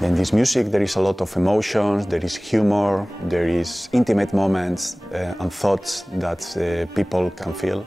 In this music, there is a lot of emotions, there is humor, there is intimate moments uh, and thoughts that uh, people can feel.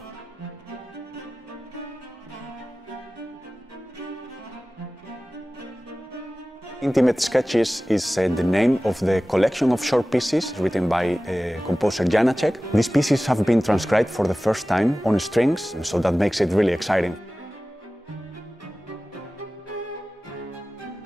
Intimate Sketches is uh, the name of the collection of short pieces written by uh, composer Janáček. These pieces have been transcribed for the first time on strings, so that makes it really exciting.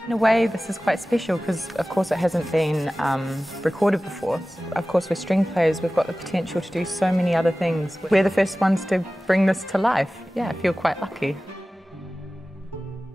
In a way, this is quite special because, of course, it hasn't been um, recorded before. Of course, we're string players, we've got the potential to do so many other things. We're the first ones to bring this to life. Yeah, I feel quite lucky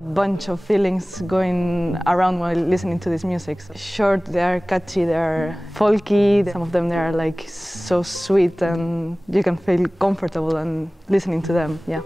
bunch of feelings going around while listening to this music. Short, they are catchy, they are folky, some of them they are like so sweet and you can feel comfortable and listening to them, yeah.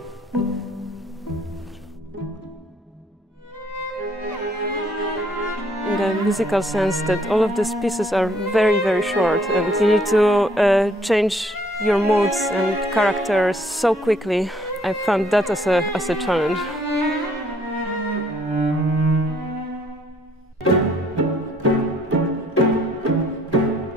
In the musical sense that all of these pieces are very, very short and you need to uh, change your moods and characters so quickly. I found that as a, as a challenge.